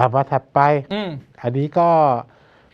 อ่ามาถัดไป อืม อันนี้ก็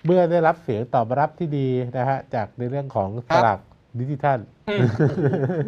เมื่อได้รับเสียงตอบรับที่ดีนะฮะจากในเรื่องของคสรับลากดิจิทัลอืม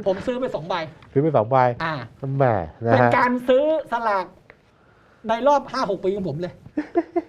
ผมซื้อไปสองใบ ซื้อไปสองใบอ่า แหมนะเป็นฮะการซื้อสลากในรอบห้าหกปีของผมเลย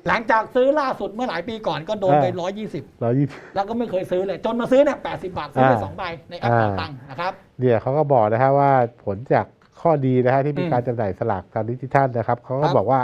หลังจากซื้อล่าสุดเมื่อหลายปีก่อนก็โดนไปร้อยยี่สิบร้อยยี่แล้วก็ไม่เคยซื้อเลย จนมาซื้อเนี่ยแปดสิบาทซื้อไปอ่าสองใบในแอปอ่าเป๋าตังค์นะครับ เนี่ยเขาก็บอกนะฮะว่าผลจากข้อดีนะฮะที่มีอืมการจำหน่ายสลากทางดิจิทัลนะครับเขาคก็รับ บอกว่า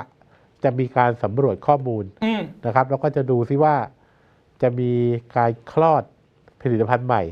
จะมีการสำรวจข้อมูลอืมนะครับ แล้วก็จะดูซิว่าจะมีการคลอดผลิตภัณฑ์ใหม่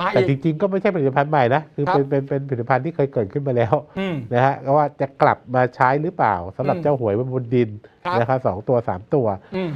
มาแต่อีกจริงๆ ก็ไม่ใช่ผลิตภัณฑ์ใหม่นะ คือครับ เป็นเป็นเป็นผลิตภัณฑ์ที่เคยเกิดขึ้นมาแล้วอืม นะฮะก็ว่าจะกลับมาใช้หรือเปล่าสำหรับอืมเจ้าหวยบนดินครับ นะครับสองตัวสามตัว อืม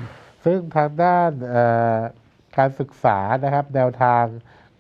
ซึ่งทางด้านเอ่อการศึกษานะครับแนวทาง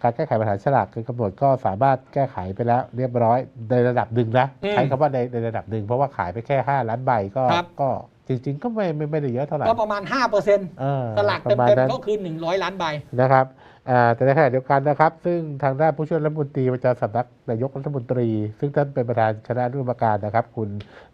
การแก้ไขปัญหาฉลากคือกำหนดก็สามารถแก้ไขไปแล้วเรียบร้อยในระดับหนึ่งนะอืมใช้คำว่าในในระดับหนึ่งเพราะว่าขายไปแค่ 5 ล้านใบก็ครับ ก็ จริงๆ ก็ไม่ไม่ไม่ได้เยอะเท่าไหร่ก็ประมาณห้าเปอร์เซ็นต์เออสลากปเต็ระมาณมนั้นๆก็คือหนึ่งร้อยล้านใบนะครับอ่าแต่ในขณะเดียวกันนะครับ ซึ่งทางด้านผู้ช่วยรัฐมนตรีประจำสำนักนายกรัฐมนตรี ซึ่งท่านเป็นประธานคณะอนุกรรมการนะครับ คุณ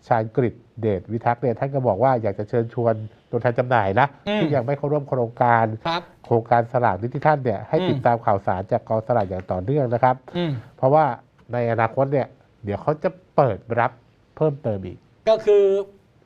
ชาญกฤษเดชวิทักษ์เนี่ยท่านก็บอกว่าอยากจะเชิญชวนตัวแทนจำหน่ายนะอืมที่ยังไม่เข้าร่วมโครงการครับโครงการสลากดิจิทัลเนี่ยให้อืมติดตามข่าวสารจากกองสลากอย่างต่อเนื่องนะครับอืมเพราะว่าในอนาคตเนี่ยเดี๋ยวเขาจะเปิดรับเพิ่มเติมอีก ก็คือ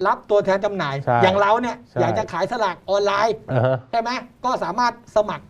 รับตัวแทนจำหน่าย ใช่อย่างเราเนี่ยใช่ อยากจะขายสลากออนไลน์เออใช่ไหมก็สามารถสมัคร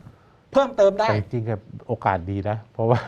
เพิ่มเติมได้ แต่จริงๆอะโอกาสดีนะ เพราะว่า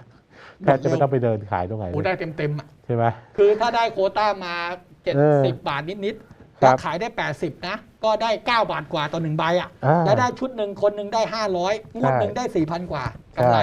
แทบจะไม่ต้องไปเดินขายตรงไหนโอ้เลยได้เต็มๆอะใช่ไหม คือถ้าได้โควต้ามา เออ70 บาทนิดๆครัแล้วบขายได้ 80 นะ ก็ได้ 9 บาทกว่าต่อหนึ่งใบอะอ่าแล้วได้ชุดหนึ่งคนหนึ่งได้ 500งวดหนึ่งได้ 4,000 กว่ากำไร ใช่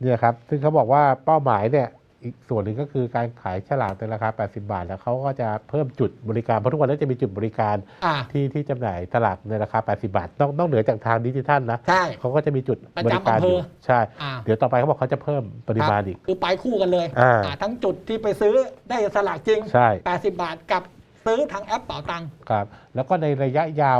เนี่ยครับ ซึ่งเขาบอกว่าเป้าหมายเนี่ย อีกส่วนหนึ่งก็คือการขายฉลากในราคา 80 บาท แล้วเขาก็จะเพิ่มจุดบริการเพราะทุกวันนี้จะมีจุดบริการอ่า ที่ที่จำหน่ายฉลากในราคา 80 บาทนอกนอกเหนือจากทางดิจิทัลนะใช่ เขาก็จะมีจุดประบจำริการอยู่อำเภอ ใช่ อ่าเดี๋ยวต่อไปเขาบอกเขาจะเพิ่มปริมาณอีก คือไปคู่กันเลยอ่า อ่าทั้งจุดที่ไปซื้อได้สลากจริง ใช่80 บาทกับซื้อทางแอปเป๋าตังค์ ครับ แล้วก็ในระยะยาว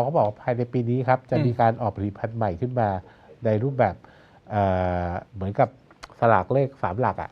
เขาบอกว่าภายในปีนี้ครับจะอืม มีการออกผลิตภัณฑ์ใหม่ขึ้นมาในรูปแบบเอ่อเหมือนกับสลากเลขสามหลักอะ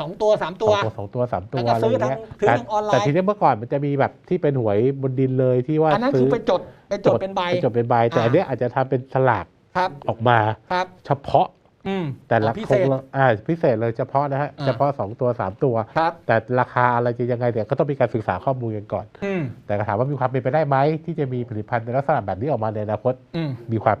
สองตัวสามตัว สองตัวสามตัวแล้วก็อะไรซื้ออย่างเงี้ยทางซื้อแต่ทางออนไลน์ แต่ทีนี้เมื่อก่อนมันจะมีแบบที่เป็นหวยบนดินเลยที่ว่าอันนั้นซื้คือไปจดไปจดเป็นใบจดเป็นใบ แต่อ่าอันเนี้ยอาจจะทำเป็นสลากครับออกมาครับเฉพาะอืมแต่ละพิโคเศษรงอ่าพิเศษเลยเฉพาะนะฮะอ่าเฉพาะสองตัวสามตัวครับแต่ราคาอะไรจะยังไงเนี่ยก็ต้องมีการศึกษาข้อมูลกันก่อนอืมแต่ก็ถามว่ามีความเป็นไปได้ไหมที่จะมีผลิตภัณฑ์ในลักษณะแบบนี้ออกมาในอนาคตอืมมีความเ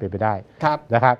ป็นไปได้ครับนะครับ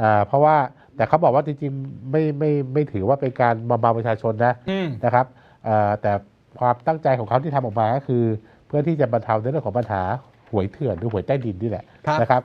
อ่าเพราะว่า แต่เขาบอกว่าจริงๆไม่ไม่ไม่ถือว่าเป็นการมอมเมาประชาชนนะอืม นะครับอ่าแต่ความตั้งใจของเขาที่ทำออกมาก็คือ เพื่อที่จะบรรเทาในเรื่องของปัญหาหวยเถื่อนหรือหวยใต้ดินนี่แหละครับนะครับ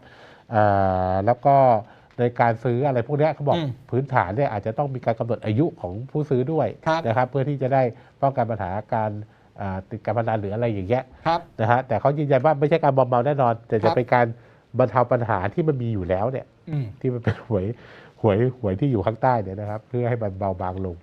อ่าแล้วก็ในการซื้ออะไรพวกเนี้ยเขาบอกอืมพื้นฐานเนี่ยอาจจะต้องมีการกำหนดอายุของผู้ซื้อด้วยครับ นะครับ เพื่อที่จะได้ป้องกันปัญหาการอ่าติดการพนันหรืออะไรอย่างเงี้ย ครับ นะฮะแต่เขายืนยันว่าไม่ใช่การมอมเมาแน่นอน แต่ครัจะบ เป็นการบรรเทาปัญหาที่มันมีอยู่แล้วเนี่ยอืม ที่มันเป็นหวยหวยหวยที่อยู่ข้างใต้เนี่ยนะครับ เพื่อให้มันเบาบางลง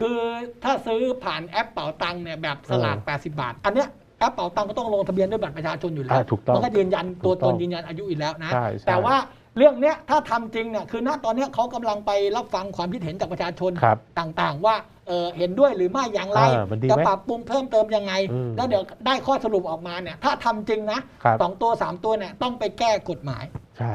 คือถ้าซื้อผ่านแอปเป๋าตังค์เนี่ยแบบสลากเออ80 บาท อันเนี้ยแอปเป๋าตังค์ก็ต้องลงทะเบียนด้วยบัตรประชาชนอยู่แล้วอ่าถูกต้องมันก็ยืนยันตัวถูกต้ตอนงยืนยันอายุอีกแล้วนะใช่ใช่แต่ว่าเรื่องเนี้ยถ้าทำจริงเนี่ยคือณตอนเนี้ยเขากำลังไปรับฟังความคิดเห็นจากประชาชนครับต่างๆ ว่าเออเห็นด้วยหรือไม่อย่างไรเออมันดีไหมจะปรับปรุงเพิ่มเติมยังไงอืมแล้วเดี๋ยวได้ข้อสรุปออกมาเนี่ยถ้าทำจริงนะครับสองตัวสามตัวเนี่ยต้องไปแก้กฎหมาย ใช่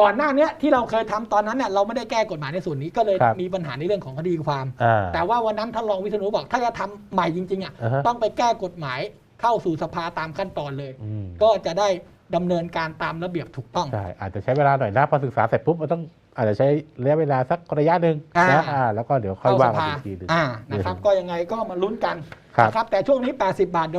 ก่อนหน้าเนี้ยที่เราเคยทำตอนนั้นเนี่ยเราไม่ได้แก้กฎหมายในส่วนนี้ก็เลยครับมีปัญหาในเรื่องของคดีความอ่าแต่ว่าวันนั้นท่านรองวิษณุบอก ถ้าจะทำใหม่จริงๆอะอ่าฮะต้องไปแก้กฎหมายเข้าสู่สภาตามขั้นตอนเลยอืมก็จะได้ดำเนินการตามระเบียบถูกต้องใช่อาจจะใช้เวลาหน่อยนะพอศึกษาเสร็จปุ๊บมันต้องอาจจะใช้ระยะเวลาสักระยะหนึ่งอ่านะอ่าแล้วก็เดี๋ยวค่อยเข้าสว่ากันภาอีกทีหนึงอ่านะครับ ก็ยังไงก็มาลุ้นกัน ครับนะครับแต่ช่วงนี้ 80 บาท เดี๋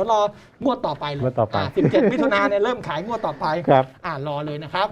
ยวรองวดต่อไปเลยงวดต่อไปา17มิถุนาเนี่ยเริ่มขายงวดต่อไปครับ อ่ารอเลยนะครับ